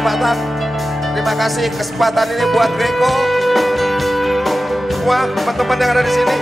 kesempatan. Terima kasih kesempatan ini buat Greko. Semua teman-teman yang ada di sini.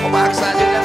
Memaksa juga.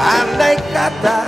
Andai kata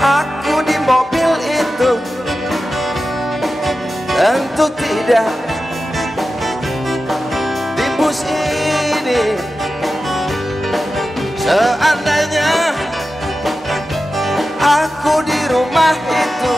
aku di mobil itu tentu tidak seandainya aku di rumah itu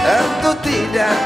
tentu tidak.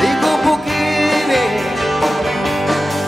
Di gubuk ini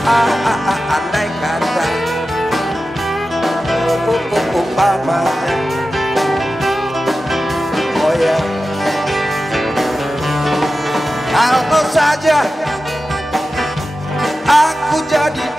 ah, ah, ah, andai kata umpamanya oh ya. Kalau saja aku jadi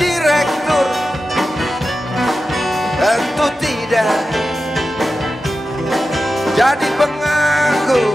jadi penganggur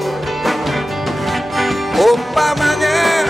umpamanya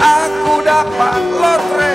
aku dapat lotre.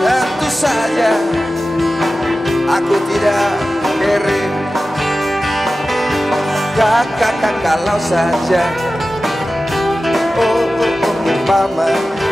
Tentu saja aku tidak kere katakan kalau saja. Oh, oh, oh umpama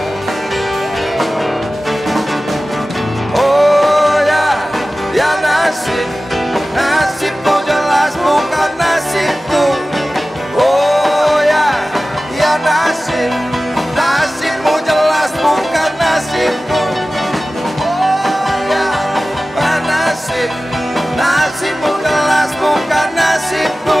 bukan nasibku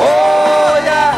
oh ya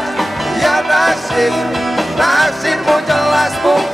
ya nasib. Nasibmu jelas bukan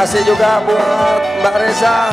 kasih juga buat Mbak Reza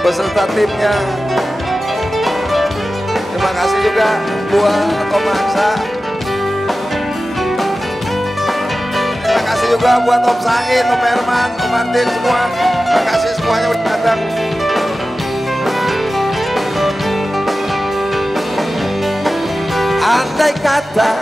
beserta timnya. Terima kasih juga buat Om Aksa. Terima kasih juga buat Om Said, Om Herman, Om Martin semua. Terima kasih semuanya udah datang. Andai kata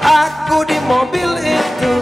aku di mobil itu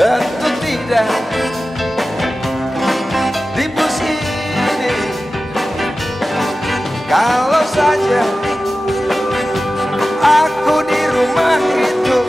Tentu tidak. Di bus ini Kalau saja aku di rumah itu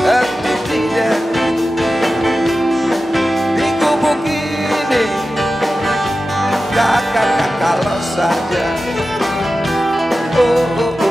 Tentu tidak. Di gubuk ini Katakan kalau saja. Oh, oh, oh,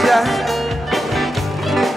saja.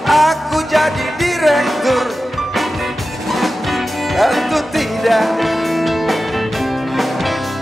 Aku jadi direktur. Tentu tidak.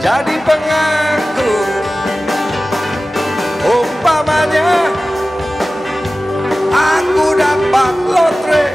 Jadi penganggur Umpamanya aku dapat lotre.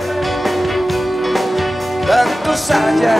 Tentu saja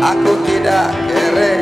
aku tidak kere.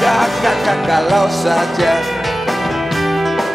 Katakan kalau saja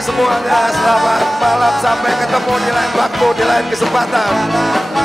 semuanya selamat malam sampai ketemu di lain waktu di lain kesempatan.